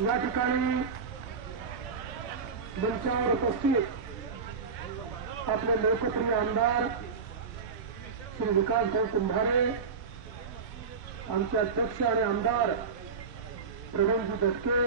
या ठिकाणी मंचावर उपस्थित आपले लोकप्रिय आमदार श्री विकासभाऊ कुंभारे आमचे अध्यक्ष आणि आमदार प्रवीणजी दटके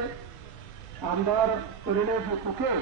आमदार परिणयजी फुके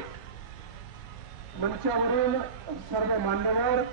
मंचावरील सर्व मान्यवर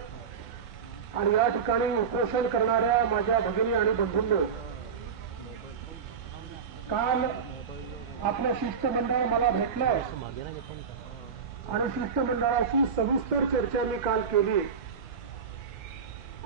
आणि या ठिकाणी उपोषण करणाऱ्या माझ्या भगिनी आणि बंधूंनो काल आपलं शिष्टमंडळ मला भेटलं आणि शिष्टमंडळाशी सविस्तर चर्चा मी काल केली.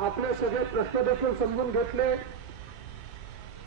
आपले सगळे प्रश्न देखील समजून घेतले.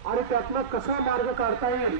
आणि त्यातला कसा मार्ग काढता येईल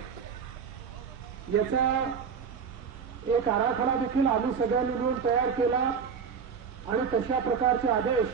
याचा एक आराखडा देखील आम्ही सगळ्यांनी मिळून तयार केला. आणि तशा प्रकारचे आदेश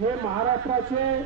हे महाराष्ट्राचे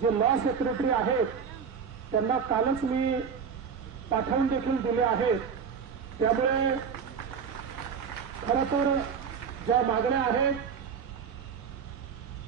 जे लॉ सेक्रेटरी आहेत त्यांना कालच मी पाठवून देखील दिले आहेत त्यामुळे खरं तर ज्या मागण्या आहेत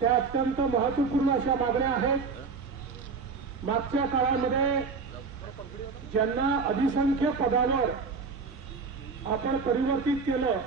त्या अत्यंत महत्त्वपूर्ण अशा मागण्या आहेत. मागच्या काळामध्ये ज्यांना अधिसंख्य पदावर आपण परिवर्तित केलं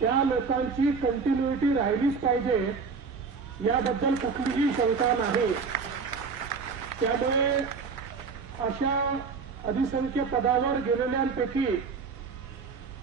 त्या लोकांची कंटिन्युटी राहिलीच पाहिजे याबद्दल कुठलीही शंका नाही. त्यामुळे अशा अधिसंख्य पदावर गेलेल्यांपैकी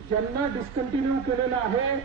ज्यांना डिस्कंटिन्यू केलेलं आहे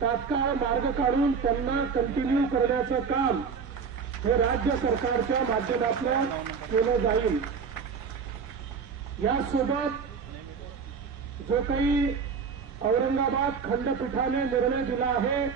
तात्काळ मार्ग काढून त्यांना कंटिन्यू करण्याचं काम हे राज्य सरकारच्या माध्यमातून केलं जाईल. यासोबत जो काही औरंगाबाद खंडपीठाने निर्णय दिला आहे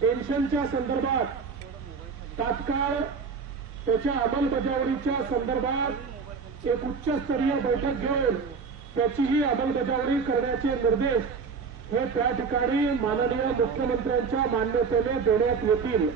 पेन्शनच्या संदर्भात तात्काळ त्याच्या अंमलबजावणीच्या संदर्भात एक उच्चस्तरीय बैठक घेऊन त्याचीही अंमलबजावणी करण्याचे निर्देश हे त्या ठिकाणी माननीय मुख्यमंत्र्यांच्या मान्यतेने देण्यात येतील.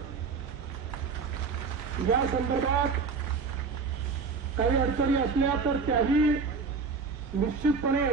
या संदर्भात काही अडचणी असल्या तर त्याही निश्चितपणे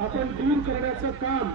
आपण दूर करण्याचं काम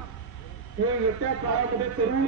हे येत्या काळामध्ये करू.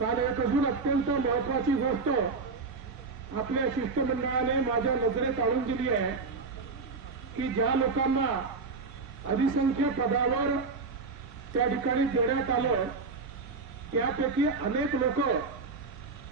काल एक अजून अत्यंत महत्वाची गोष्ट आपल्या शिष्टमंडळाने माझ्या नजरेत आणून दिली आहे. की ज्या लोकांना अधिसंख्य पदावर त्या ठिकाणी देण्यात आलं त्यापैकी अनेक लोक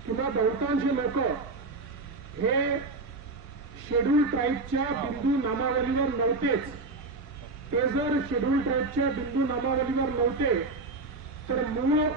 किंवा बहुतांश लोक हे शेड्यूल ट्राईबच्या बिंदू नामावलीवर नव्हतेच. ते जर शेड्यूल ट्राईबच्या बिंदू नामावलीवर नव्हते तर मूळ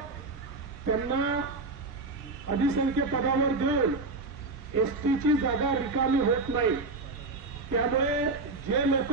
त्यांना अधिसंख्य पदावर देऊन एसटीची जागा रिकामी होत नाही. त्यामुळे जे लोक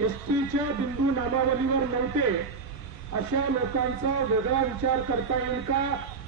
एसटीच्या बिंदू नामावलीवर नव्हते अशा लोकांचा वेगळा विचार करता येईल का?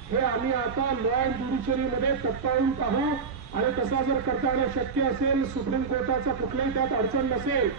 हे आम्ही आता लॉ अँड ज्युडिशरीमध्ये तत्पाळून पाहू. आणि तसा जर करता येणं शक्य असेल सुप्रीम कोर्टाचा कुठल्याही त्यात अडचण नसेल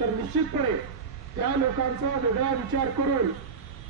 तर निश्चितपणे त्या लोकांचा वेगळा विचार करून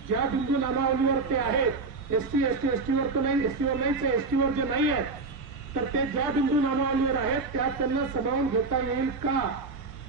ज्या बिंदू नामावलीवर ते आहेत एसटी एसटी एसटीवर तर नाही एसटीवर नाहीच आहे एसटीवर जे नाही आहेत तर ते ज्या बिंदू नामावलीवर आहेत त्यात त्यांना समावून घेता येईल का?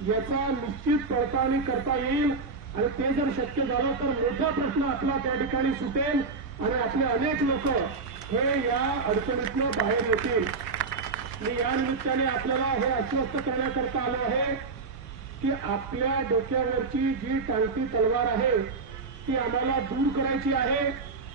याचा निश्चित पडताळणी करता येईल. आणि ते जर शक्य झालं तर मोठा प्रश्न आपला त्या ठिकाणी सुटेल आणि आपले अनेक लोक हे या अडचणीतनं बाहेर येतील. मी या निमित्ताने आपल्याला हे आश्वस्त करण्याकरता आलो आहे की आपल्या डोक्यावरची जी टाळती तलवार आहे ती आम्हाला दूर करायची आहे.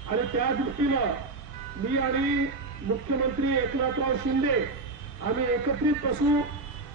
आणि त्या दृष्टीनं मी आणि मुख्यमंत्री एकनाथराव शिंदे आम्ही एकत्रित बसू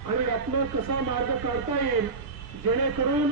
आणि यातनं कसा मार्ग काढता येईल जेणेकरून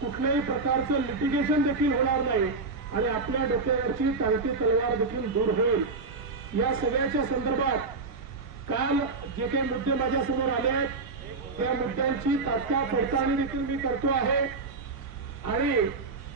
कुठल्याही प्रकारचं लिटिगेशन देखील होणार नाही आणि आपल्या डोक्यावरची टाळती तलवार देखील दूर होईल. या सगळ्याच्या संदर्भात काल जे काही मुद्दे माझ्यासमोर आले आहेत त्या मुद्द्यांची तात्काळ पडताळणी देखील मी करतो आहे. आणि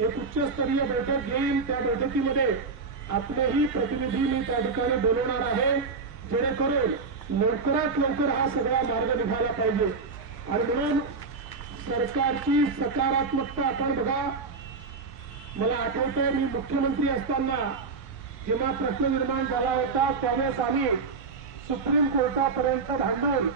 एक उच्चस्तरीय बैठक घेईन. त्या बैठकीमध्ये आपलेही प्रतिनिधी मी त्या ठिकाणी बोलवणार आहे. जेणेकरून लवकरात लवकर हा सगळा मार्ग निघाला पाहिजे. आणि म्हणून सरकारची सकारात्मकता आपण बघा. मला आठवतंय मी मुख्यमंत्री असताना जेव्हा प्रश्न निर्माण झाला होता त्यावेळेस आम्ही सुप्रीम कोर्टापर्यंत भांडून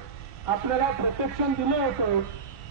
आपल्याला प्रोटेक्शन दिलं होतं.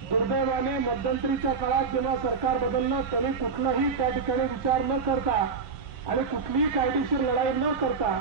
दुर्दैवाने मध्यंतरीच्या काळात जेव्हा सरकार बदललं त्यांनी कुठलाही त्या ठिकाणी विचार न करता आणि कुठलीही कायदेशीर लढाई न करता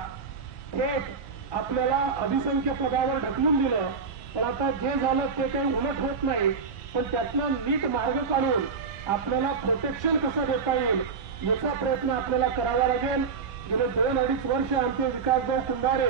थेट आपल्याला अभिसंख्य पदावर ढकलून दिलं. पण आता जे झालं ते काही उलट होत नाही. पण त्यातनं नीट मार्ग काढून आपल्याला प्रोटेक्शन कसं देता येईल याचा प्रयत्न आपल्याला करावा लागेल. गेले दोन अडीच वर्ष आमचे विकासभाऊ कुंभारे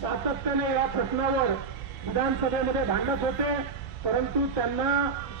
सातत्याने या प्रश्नावर विधानसभेमध्ये भांडत होते. परंतु त्यांना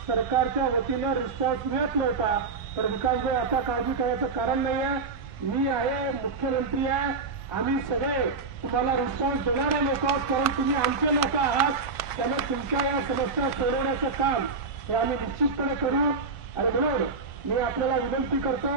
सरकारच्या वतीनं रिस्पॉन्स मिळत नव्हता. तर विकासभाऊ आता काळजी करायचं कारण नाही आहे मी आहे मुख्यमंत्री आहे. आम्ही सगळे तुम्हाला रिस्पॉन्स देणारे लोक आहोत कारण तुम्ही आमचे लोक आहात. त्यामुळे तुमच्या या समस्या सोडवण्याचं काम हे आम्ही निश्चितपणे करू. आणि म्हणून मी आपल्याला विनंती करतो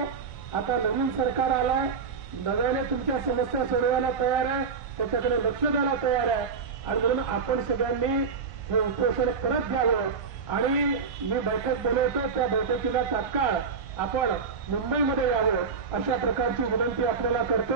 आता नवीन सरकार आलंय नव्याने तुमच्या समस्या सोडवायला तयार आहे त्याच्याकडे लक्ष द्यायला तयार आहे. आणि म्हणून आपण सगळ्यांनी हे उपोषण करत घ्यावं. आणि मी बैठक बोलवतो त्या बैठकीला तात्काळ आपण मुंबईमध्ये यावं अशा प्रकारची विनंती आपल्याला करतो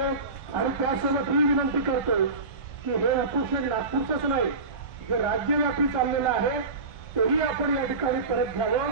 आणि त्यासोबत ही विनंती करतो की हे उपोषण नागपूरचंच नाही जे राज्यव्यापी चाललेलं आहे तेही आपण या ठिकाणी परत घ्यावं.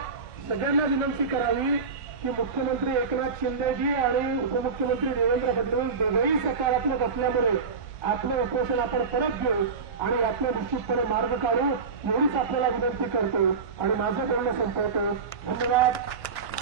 सगळ्यांना विनंती करावी की मुख्यमंत्री एकनाथ शिंदेजी आणि उपमुख्यमंत्री देवेंद्र फडणवीस दोघेही सकारात्मक असल्यामुळे आपलं उपोषण आपण परत घेऊ आणि यातनं निश्चितपणे मार्ग काढू एवढीच आपल्याला विनंती करतो आणि माझं बोलणं संपवतो धन्यवाद.